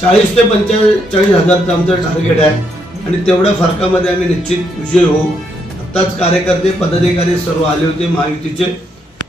चाळीस ते पंचेचाळीस हजारचं आमचं टार्गेट आहे. आणि तेवढ्या फरकामध्ये आम्ही निश्चित विजय होऊ. आत्ताच कार्यकर्ते पदाधिकारी सर्व आले होते महायुतीचे.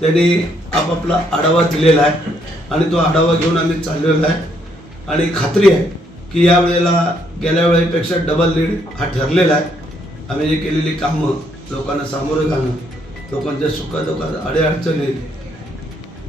त्यांनी आपापला आढावा दिलेला आहे. आणि तो आढावा घेऊन आम्ही चाललेलो आहे. आणि खात्री आहे की या वेळेला गेल्या वेळेपेक्षा डबल लीड हा ठरलेला आहे. आम्ही जे केलेली कामं लोकांना सामोरं घालणं लोकांच्या सुखादुखात अडीअडचणी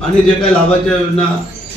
आणि जे काही लाभाच्या योजना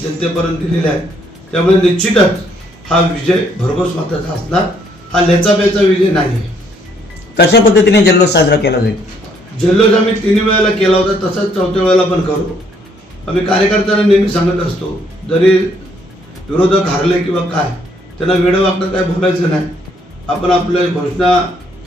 जनतेपर्यंत दिलेल्या आहेत त्यामुळे निश्चितच हा विजय भरघोस मताचा असणार. हा लेचापेचा विजय नाही. आहे कशा पद्धतीने जल्लोष साजरा केला जाईल? जल्लोष आम्ही तिन्ही वेळेला केला होता तसंच चौथ्या वेळेला पण करू. आम्ही कार्यकर्त्यांना नेहमी सांगत असतो जरी विरोधक हारले किंवा काय त्यांना वेळं वागणं काय बोलायचं नाही. आपण आपल्या घोषणा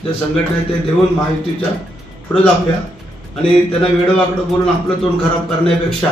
ज्या संघटना आहेत ते देऊन महायुतीच्या पुढे जाऊया. आणि त्यांना वेळं वाकडं बोलून आपलं तोंड खराब करण्यापेक्षा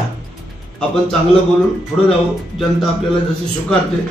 आपण चांगलं बोलून पुढे जाऊ. जनता आपल्याला जसं स्वीकारते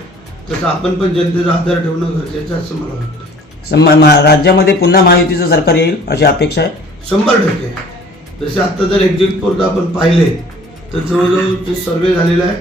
तसं आपण पण जनतेचा आदर ठेवणं गरजेचं आहे असं मला वाटतं. सम- मा- राज्यामध्ये पुन्हा महायुतीचं सरकार येईल अशी अपेक्षा आहे? शंभर टक्के. जसे आत्ता जर एक्झिट पोल आपण पाहिले तर जवळजवळ जे सर्वे झालेला आहे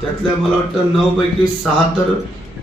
त्यातल्या मला वाटतं नऊपैकी सहा तर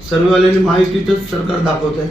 सर्वेवाल्यांनी माहितीचंच सरकार दाखवत आहे.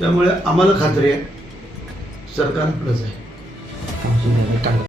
त्यामुळे आम्हाला खात्री आहे. सरकार आपलंच आहे.